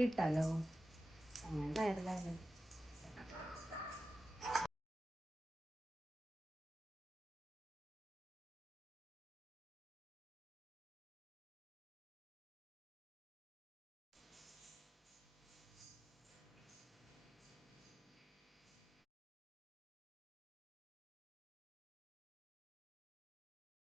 ഇട്ടാലോ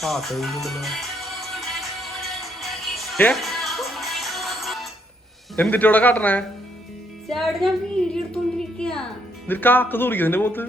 പാട്ട് ഏ? കാട്ടണേ? കാക്ക തുറിക്കും മുഖത്ത്.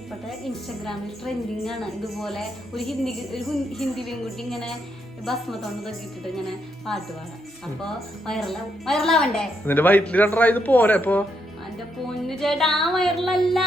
ഇപ്പോഴത്തെ ഇൻസ്റ്റഗ്രാമിൽ ട്രെൻഡിങ് ആണ്. ഇതുപോലെ ഒരു ഹിന്ദി ഒരു ഹിന്ദി പെൺകുട്ടി ഇങ്ങനെ ഭസ്മത്തോണ്ടതൊക്കെ ഇട്ടിട്ട് ഇങ്ങനെ പാട്ട് പാടാം. അപ്പൊ വൈറലാവും വൈറലാവണ്ടേ നിന്റെ വയറ്റിൽ പോരെ ഇപ്പൊ? എന്റെ പൊന്നു ചേട്ടാ ആ വൈറലല്ല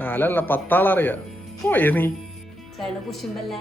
നാലല്ല പത്താളറിയാം. പോയേ നീ. ചേട്ടൻ കുശുമ്പല്ലേ?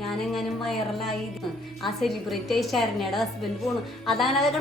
ഞാനെങ്ങാനും വൈറലായി. ഇരുന്ന് ആ സെലിബ്രിറ്റി ആയി ശരണ്യയുടെ ഹസ്ബൻഡ് പോണു അതാണ് അതൊക്കെ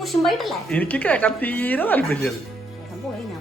കുശുമ്പായിട്ടല്ലേ? എനിക്ക് കേൾക്കാൻ തീരെ താല്പര്യം ചേട്ടൻ പോയി ഞാൻ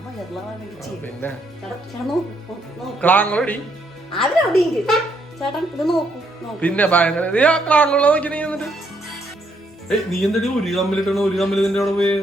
ഇത് നോക്കൂ നോക്കൂ. പിന്നെ ഭയങ്കര നീ ആ നോക്കി നീ എന്നിട്ട്. ഏയ് നീ എന്തടി ഒരു കമ്മിലിട്ടാണ് ഒരു കമ്മിൽ നിന്റെ അവിടെ പോയേ?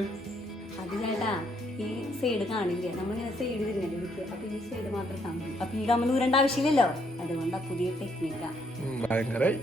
അത് ചേട്ടാ ഈ സൈഡ് കാണില്ലേ? നമ്മളിങ്ങനെ സൈഡ് അപ്പൊ ഈ സൈഡ് മാത്രം കാണും അപ്പൊ ഈ കമ്മൽ ഊരേണ്ട ആവശ്യമില്ലല്ലോ? അതുകൊണ്ടാ പുതിയ ടെക്നിക്കാ ഉം, ഭയങ്കരായി.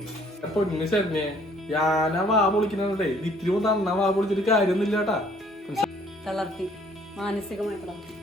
പൊന്നു ശരണ്യെ ഞാനാ വാ പൊളിക്കണേ ഇത്തിരി തന്നാ വാ പൊളിച്ചിട്ട് കാര്യമൊന്നുമില്ല കേട്ടാ തളർത്തി. മാനസികമായി തളർത്തി.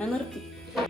ഞാൻ നിർത്തി.